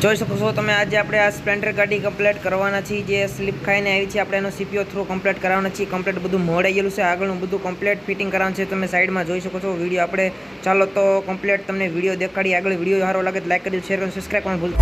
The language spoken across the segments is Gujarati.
જોઈ શકો છો તમે આજે આપણે આ સ્પ્લેન્ડર ગાડી કમ્પ્લીટ કરવાના છીએ. જે સ્લીપ ખાઈને આવી છે, આપણે એનો સીપીઓ થ્રુ કમ્પ્લીટ કરાવવાના છીએ. કમ્પ્લીટ બધું મોડાઈ છે. આગળનું બધું કમ્પ્લીટ ફિટિંગ કરવાનું છે. તમે સાઈડમાં જોઈ શકો છો. વીડિયો આપણે ચાલો તો કમ્પ્લીટ તમને વીડિયો દેખાડી આગળ વીડિયો સારો લાગે તો લાઈક કરી શેર કરજો સબસ્ક્રાઈબ કરવાનું ભૂલ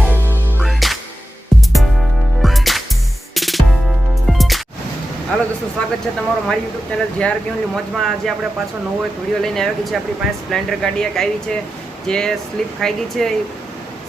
હાલો દોસ્તો, સ્વાગત છે તમારો મારી યુટ્યુબ ચેનલ જેઆર કેવની મોજમાં આજે આપણે પાછો નવો એક વીડિયો લઈને આવી ગઈ છે આપણી પાસે સ્પ્લેન્ડર ગાડી એક આવી છે, જે સ્લીપ ખાઈ ગઈ છે.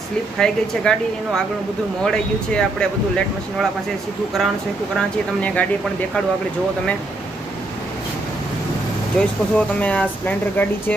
સ્લીપ ખાઈ ગઈ છે ગાડી એનું આગળનું બધું મોડાઈ ગયું છે. આપણે બધું લેટ મશીનવાળા પાસે સીધું કરવાનું સરખું સીધું કરવાનું છે તમને ગાડી પણ દેખાડું. આગળ જુઓ તમે. જોઈ શકો છો તમે આ સ્પ્લેન્ડર ગાડી છે.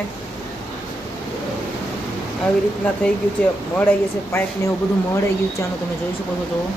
આવી રીતના થઈ ગયું છે મોડાઈ ગયું છે પાઇપ ને એવું બધું મોડાઈ ગયું છે, આનું તમે જોઈ શકો છો, જુઓ.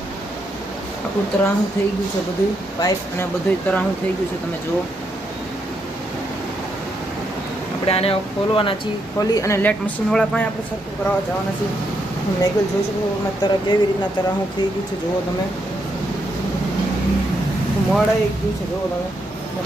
આખું તરાહું થઈ ગયું છે બધું પાઇપ અને બધું તરાહું થઈ ગયું છે, તમે જુઓ. આપણે આને ખોલવાના છીએ, ખોલી અને લેટ મશીનવાળા પણ આપણે સરખું કરાવવા જવાના છીએ. મેગલ જોઈ શકો છો. તરફ કેવી રીતના તરાહું થઈ ગયું છે, જુઓ તમે. મોડાઈ ગયું છે, જુઓ તમે.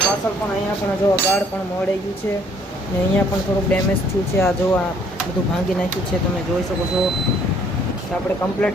પાછળ પણ અહીંયા પણ જુઓ ગાર્ડ પણ મોડાઈ ગયું છે. ને અહીંયા પણ થોડુંક ડેમેજ થયું છે. આ જો બધું ભાંગી નાખ્યું છે, તમે જોઈ શકો છો. આપણે કમ્પ્લેટ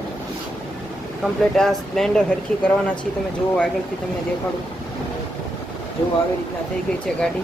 કમ્પ્લેટ આ સ્પ્લેન્ડર હરખી કરવાના છીએ. તમે જુઓ, આગળથી તમને દેખાડું. જુઓ, આવી રીતના થઈ ગઈ છે ગાડી.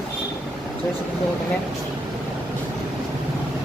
જોઈ શકો છો તમે.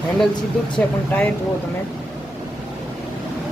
હેન્ડલ સીધું જ છે, પણ ટાયર જુઓ તમે.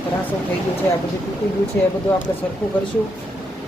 ત્રાસો થઈ ગયું છે, આ બધું તૂટી ગયું છે, એ બધું આપણે સરખું કરીશું.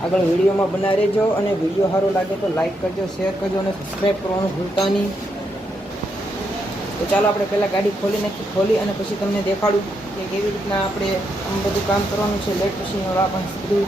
આગળ વિડીયોમાં બનાવી રહેજો અને વીડિયો સારો લાગે તો લાઈક કરજો, શેર કરજો અને સબસ્ક્રાઈબ કરવાનું ભૂલતા નહીં. તો ચાલો આપણે પહેલાં ગાડી ખોલી નાખી, ખોલી અને પછી તમને દેખાડું કે કેવી રીતના આપણે આમ બધું કામ કરવાનું છે. લેટ પછી પણ સીધું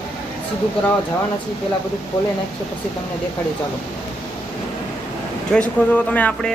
સીધું કરાવવા જવાના છીએ. પહેલાં બધું ખોલી નાખીશું પછી તમને દેખાડીએ. ચાલો. જોઈ શકો છો, તમે આપણે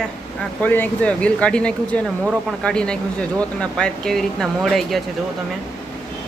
ખોલી નાખ્યું છે, વ્હીલ કાઢી નાખ્યું છે અને મોરો પણ કાઢી નાખ્યું છે. જો તમે પાઇપ કેવી રીતના મોડાઈ ગયા છે, જુઓ તમે.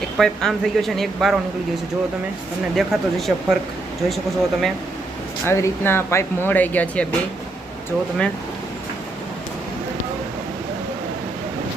એક પાઇપ આમ થઈ ગયો છે અને એક બારો નીકળી ગયો છે. જુઓ તમે, તમને દેખાતો જશે ફર્ક. જોઈ શકો છો તમે, આવી રીતના પાઇપ મોડાઈ ગયા છે બે. જુઓ તમે.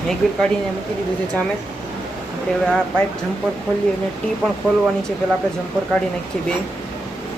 મેગવીલ કાઢીને મૂકી દીધું છે સામે આપણે હવે આ પાઇપ જમ્પર ખોલીએ અને ટી પણ ખોલવાની છે. પહેલાં આપણે જમ્પર કાઢી નાખીએ બે.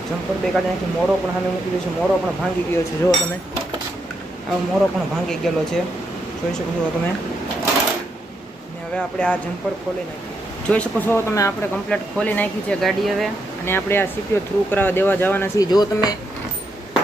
જમ્પર બે કાઢી નાખી મોરો પણ સામે મૂકી દીધો છે. મોરો પણ ભાંગી ગયો છે. જુઓ તમે. આ મોરો પણ ભાંગી ગયેલો છે. જોઈ શકો છો તમે. અને હવે આપણે આ જમ્પર ખોલી નાખીએ. જોઈ શકો છો, તમે આપણે કમ્પ્લેટ ખોલી નાખી છે ગાડી હવે. અને આપણે આ સીપીઓ થ્રુ કરાવવા દેવા જવાના છીએ. જો તમે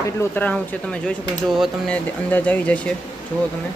કેટલું તરાહું છે, તમે જોઈ શકો છો. તમને અંદાજ આવી જશે. જુઓ તમે.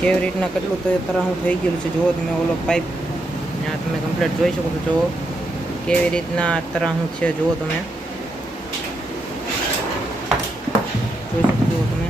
કેવી રીતના કેટલું તરાહું થઈ ગયેલું છે, જુઓ તમે ઓલો પાઇપ ત્યાં તમે કમ્પ્લેટ જોઈ શકો છો, જુઓ. કેવી રીતના તરાહું છે, જુઓ તમે જોઈ શકો છો તમે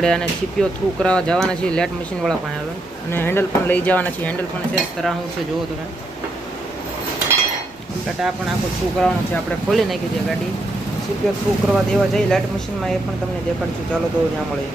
આપણે આને સીપીઓ થ્રુ કરાવવા જવાના છીએ, લેટ મશીનવાળા પાસે આવે અને હેન્ડલ પણ લઈ જવાના છીએ હેન્ડલ પણ સેસ તરાહું છે, જુઓ તમે. આ પણ આખું થ્રુ કરાવવાનું છે, આપણે ખોલી નાખી છે ગાડી. સીપીઓ થ્રુ કરવા દેવા જઈ લાઇટ મશીનમાં એ પણ તમને દેખાડશું. ચાલો તો જ્યાં મળે.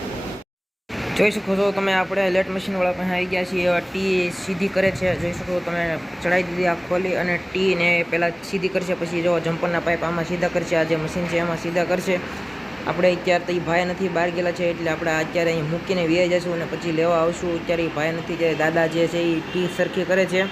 જોઈ શકો છો, તમે આપણે લેટ મશીનવાળા પાસે આવી ગયા છીએ, એવા ટી સીધી કરે છે. જોઈ શકો તમે ચડાવી દીધી આ ખોલી અને ટી ને પહેલાં સીધી કરશે, પછી જો જમ્પરના પાઇપ આમાં સીધા કરશે, આ જે મશીન છે, એમાં સીધા કરશે. આપણે અત્યારે તો એ ભાઈ નથી, બહાર ગયેલા છે એટલે આપણે અત્યારે અહીં મૂકીને વ્યાઈ જઈશું અને પછી લેવા આવશું. અત્યારે એ ભાઈ નથી જ્યારે દાદા જે છે એ ટી સરખી કરે છે.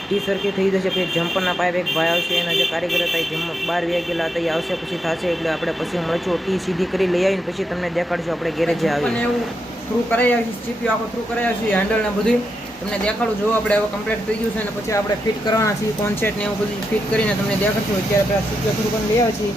ટી સરખી થઈ જશે પછી જમ્પરના પાઇપ એક ભાઈ આવશે, એના જે કારીગર હતા જમ બહાર વ્યા ગયેલા હતા એ આવશે પછી થશે એટલે આપણે પછી મળશું. ટી સીધી કરી લઈ આવીને પછી તમને દેખાડશું આપણે ગેરેજે આવીને એવું થ્રુ કરાવી આવીશું સીપીઓ આખો થ્રુ કરાવી આવીશું હેન્ડલ ને બધું તમને દેખાડું જો આપણે હવે કમ્પ્લીટ થઈ ગયું છે અને પછી આપણે ફિટ કરવાના છીએ કોન્સેટ ને એવું બધું ફિટ કરીને તમને દેખાડશું. અત્યારે આપણે સીપીઓ થ્રુ કરીને લઈ આવ્યા છીએ.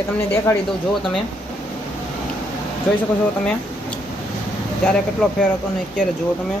એ તમને દેખાડી દઉં જુઓ તમે. જોઈ શકો છો તમે? ત્યારે કેટલો ફેર હતો ને અત્યારે જુઓ તમે?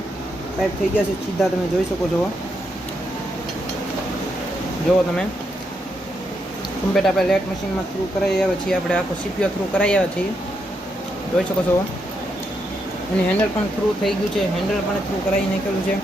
પાઇપ થઈ ગયા છે, સીધા તમે જોઈ શકો છો. જુઓ તમે. કમ્પ્લીટ આપણે લેટ મશીનમાં થ્રુ કરાવી આવ્યા છીએ, આપણે આખો સીપીઓ થ્રુ કરાવી આવ્યા છીએ. જોઈ શકો છો. અને હેન્ડલ પણ થ્રુ થઈ ગયું છે હેન્ડલ પણ થ્રુ કરાવી નાખેલું છે.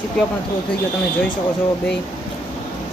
સીપીઓ પણ થ્રુ થઈ ગયો, તમે જોઈ શકો છો. બે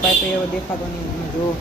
પાઇપ એવો દેખાતો નહીં જુઓ.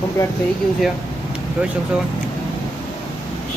કમ્પ્લીટ થઈ ગયું છે. જોઈ શકશો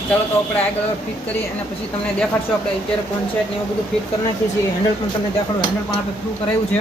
ચાલો તો આપણે આગળ ફિટ કરી અને પછી તમને દેખાડશું આપણે અત્યારે કોન્સેટ ને એવું બધું ફિટ કરી નાખીએ છીએ. હેન્ડલ પણ તમને દેખાડું. હેન્ડલ પણ આપણે થ્રુ કરાવ્યું છે.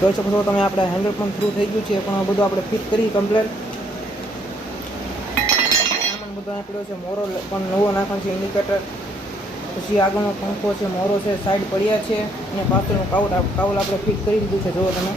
જોઈ શકો છો તમે આપણે હેન્ડલ પણ થ્રુ થઈ ગયું છે. પણ બધું આપણે ફિટ કરી કમ્પ્લેટ સામાન બધો આપેલો છે. મોરો પણ નવો નાખવાનો છે ઇન્ડિકેટર પછી આગળનો પંખો છે, મોરો છે સાઈડ પડ્યા છે. અને પાછળનું કાઉટ કાઉલ આપણે ફિટ કરી દીધું છે. જુઓ તમે.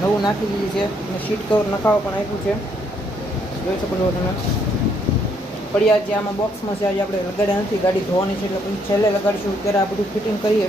નવું નાખી દીધી છે. અને સીટ કવર નખાવા પણ આપ્યું છે. જોઈ શકો છો તમે. પડ્યા જે આમાં બોક્સમાં છે, આજે આપણે લગાડ્યા નથી. ગાડી ધોવાની છે એટલે પછી છેલ્લે લગાડીશું. ત્યારે આ બધું ફિટિંગ કરીએ.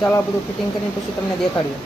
ચાલો આ બધું ફિટિંગ કરીને પછી તમને દેખાડીએ.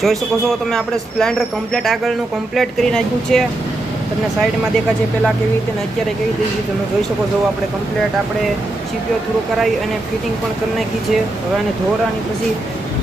જોઈ શકો છો તમે, આપણે સ્પ્લેન્ડર કમ્પ્લેટ આગળનું કમ્પ્લેટ કરી નાખ્યું છે. તમને સાઈડમાં દેખાય છે પહેલાં કેવી રીતે અને અત્યારે કેવી રીતે તમે જોઈ શકો છો, આપણે કમ્પ્લેટ આપણે સીપીઓ થ્રુ કરાવી અને ફિટિંગ પણ કરી નાખી છે. હવે આને ધોરાની પછી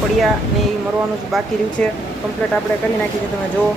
પડ્યા ને એ મરવાનું જ બાકી રહ્યું છે. કમ્પ્લેટ આપણે કરી નાખી છે. તમે જુઓ.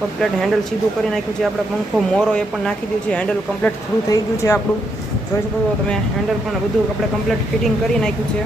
કમ્પ્લેટ હેન્ડલ સીધું કરી નાખ્યું છે. આપણે પંખો મોરો એ પણ નાખી દીધું છે. હેન્ડલ કમ્પ્લેટ થ્રુ થઈ ગયું છે આપણું. જોઈ શકો છો તમે હેન્ડલ પણ બધું આપણે કમ્પ્લેટ ફિટિંગ કરી નાખ્યું છે.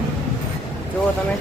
જુઓ તમે.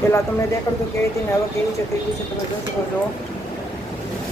પહેલાં તમને દેખાડતું કેવી રીતે હવે કેવું છે તે વિશે તમે જોઈ શકો છો.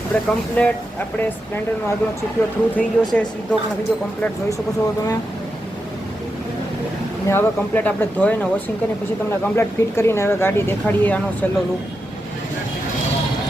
આપણે કમ્પ્લેટ આપણે સ્પ્લેન્ડરનો આગળનો ચીપિયો થ્રુ થઈ ગયો છે. સીધો પણ થઈ કમ્પ્લેટ જોઈ શકો છો તમે. ને હવે કમ્પ્લેટ આપણે ધોઈને વોશિંગ કરીને પછી તમને કમ્પ્લેટ ફિટ કરીને હવે ગાડી દેખાડીએ આનો છેલ્લો લુક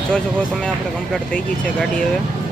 જોઈ શકો તમે આપણે કમ્પ્લેટ થઈ ગઈ છે ગાડી હવે.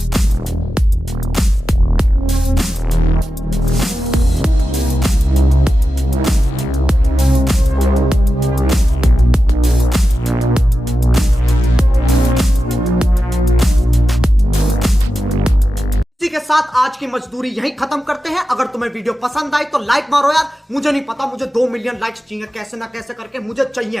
के साथ आज की मजदूरी यहीं खत्म करते हैं अगर तुम्हें वीडियो पसंद आई तो लाइक मारो यार मुझे नहीं पता मुझे दो मिलियन लाइक्स चाहिए कैसे ना कैसे करके मुझे चाहिए